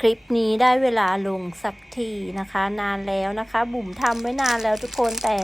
คลิปนี้ได้เวลาลงสักทีนะคะ นานแล้วนะคะ บุ๋มทำไว้นานแล้วทุกคนแต่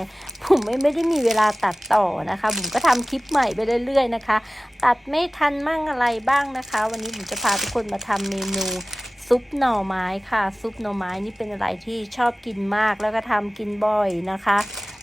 บุ๋มไม่ไม่ได้มีเวลาตัดต่อนะคะ บุ๋มก็ทำคลิปใหม่ไปเรื่อยๆนะคะ ตัดไม่ทันมั่งอะไรบ้างนะคะ วันนี้บุ๋มจะพาทุกคนมาทำเมนูซุปหน่อไม้ค่ะ ซุปหน่อไม้นี่เป็นอะไรที่ชอบกินมากแล้วก็ทำกินบ่อยนะคะ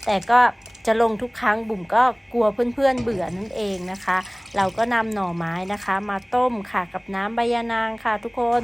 แต่ก็ จะลงทุกครั้งบุ๋มก็กลัวเพื่อนๆเบื่อนั่นเองนะคะ เราก็นำหน่อไม้นะคะ มาต้มค่ะกับน้ำใบยะนางค่ะ ทุกคน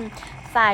ใส่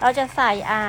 เราจะใส่อ่า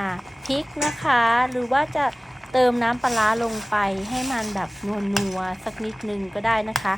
พริกนะคะ หรือว่าจะเติมน้ำปลาลงไปให้มันแบบนัวๆสักนิดนึงก็ได้นะคะ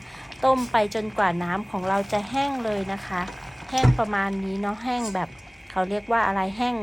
ต้มไปจนกว่าน้ำของเราจะแห้งเลยนะคะ แห้งประมาณนี้เนาะแห้งแบบเขาเรียกว่าอะไรแห้ง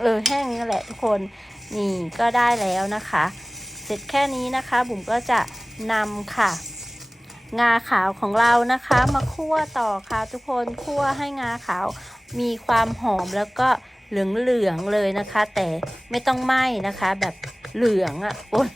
เออแห้งนั่นแหละทุกคนนี่ก็ได้แล้วนะคะ ร็จแค่นี้นะคะ บุ๋มก็จะนำค่ะ งาขาวของเรานะคะ มาคั่วต่อค่ะทุกคนคั่วให้งาขาวมีความหอมแล้วก็เหลืองๆเลยนะคะ แต่ไม่ต้องไหม้นะคะ แบบเหลืองอะ่ะอน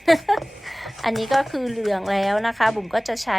อันนี้ก็คือเหลืองแล้วนะคะ บุ๋มก็จะใช้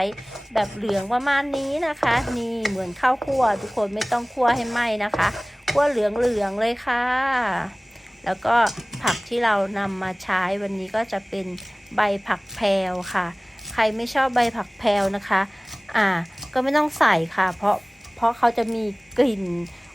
แบบเหลืองประมาณนี้นะคะ นี่เหมือนข้าวคั่ว ทุกคนไม่ต้องคั่วให้ไหม้นะคะคั่วเหลืองๆเลยค่ะ แล้วก็ผักที่เรานำมาใช้วันนี้ก็จะเป็นใบผักแพรวค่ะ ใครไม่ชอบใบผักแพรวนะคะ อ่า ก็ไม่ต้องใส่ค่ะ เพราะเพราะเขาจะมีกลิ่น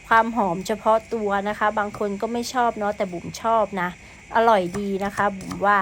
ความหอมเฉพาะตัวนะคะ บางคนก็ไม่ชอบเนาะแต่บุ๋มชอบนะ อร่อยดีนะคะ บุ๋มว่า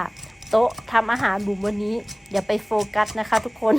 โต๊ะทำอาหารบุ๋มวันนี้อย่าไปโฟกัสนะคะ ทุกคน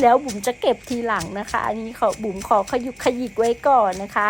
แล้วบุ๋มจะเก็บทีหลังนะคะ อันนี้ขอบุ๋มขอขยุกขยิกไว้ก่อนนะคะ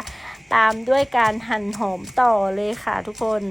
ตามด้วยการหั่นหอมต่อเลยค่ะทุกคน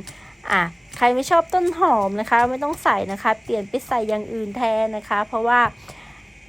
อะ ใครไม่ชอบต้นหอมนะคะ ไม่ต้องใส่นะคะ เปลี่ยนไปใส่อย่างอื่นแทนนะคะ เพราะว่า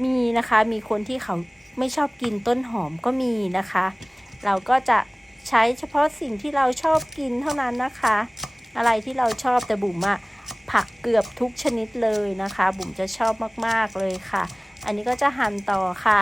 มีนะคะมีคนที่เขาไม่ชอบกินต้นหอมก็มีนะคะ เราก็จะใช้เฉพาะสิ่งที่เราชอบกินเท่านั้นนะคะ อะไรที่เราชอบแต่บุ๋มอะผักเกือบทุกชนิดเลยนะคะ บุ๋มจะชอบมากๆเลยค่ะ อันนี้ก็จะหั่นต่อค่ะ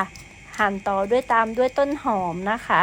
หั่นต่อด้วยตามด้วยต้นหอมนะคะ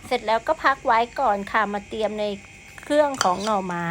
เสร็จแล้วก็พักไว้ก่อนค่ะมาเตรียมในเครื่องของหน่อไม้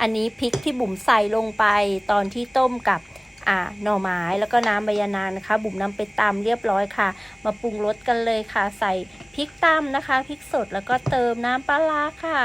อันนี้พริกที่บุ๋มใส่ลงไปตอนที่ต้มกับอ่าหน่อไม้แล้วก็น้ำใบยะนานะคะ บุ๋มนำไปตำเรียบร้อยค่ะ มาปรุงรสกันเลยค่ะ ใส่พริกตำนะคะพริกสดแล้วก็เติมน้ำปลาร้าค่ะ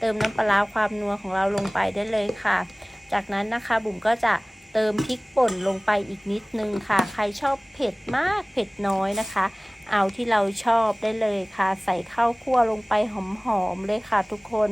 เติมน้ำปลาร้าความนัวของเราลงไปได้เลยค่ะ จากนั้นนะคะบุ๋มก็จะ เติมพริกป่นลงไปอีกนิดนึงค่ะ ใครชอบเผ็ดมากเผ็ดน้อยนะคะ เอาที่เราชอบได้เลยค่ะ ใส่ข้าวคั่วลงไปหอมๆเลยค่ะทุกคน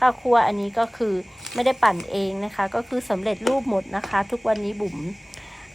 ข้าวคั่วอันนี้ก็คือไม่ได้ปั่นเองนะคะ ก็คือสำเร็จรูปหมดนะคะ ทุกวันนี้บุ๋ม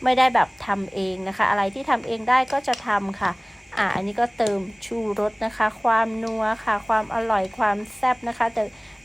ไม่ได้แบบทำเองนะคะ อะไรที่ทำเองได้ก็จะทำค่ะอ่าอันนี้ก็เติมชูรสนะคะ ความนัวค่ะ ความอร่อยความแซ่บนะคะ แต่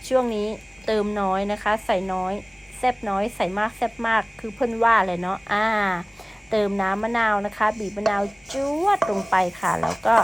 ช่วงนี้เติมน้อยนะคะ ใส่น้อย แซบน้อยใส่มากแซบมากคือเพื่นว่าเลยเนาะอ่า เติมน้ำมะนาวนะคะ บีบมะนาวจวดลงไปค่ะ แล้วก็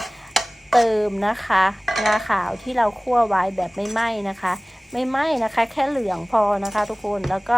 เติมนะคะงาขาวที่เราคั่วไว้แบบไม่ไหม้นะคะ ไม่ไหม้นะคะ แค่เหลืองพอนะคะ ทุกคนแล้วก็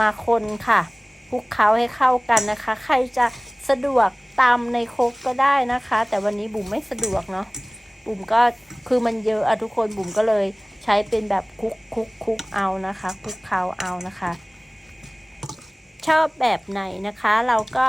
มาคนค่ะคลุกเคล้าให้เข้ากันนะคะ ใครจะสะดวกตำในครกก็ได้นะคะ แต่วันนี้บุ๋มไม่สะดวกเนาะบุ๋มก็คือมันเยอะอะทุกคนบุ๋มก็เลย ใช้เป็นแบบคลุกคลุกคลุกเอานะคะคลุกเคล้าเอานะคะ ชอบแบบไหนนะคะเราก็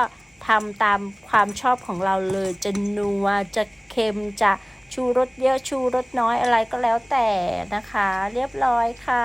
ทำตามความชอบของเราเลยจะนัวจะเค็มจะชูรสเยอะชูรสน้อยอะไรก็แล้วแต่นะคะ เรียบร้อยค่ะ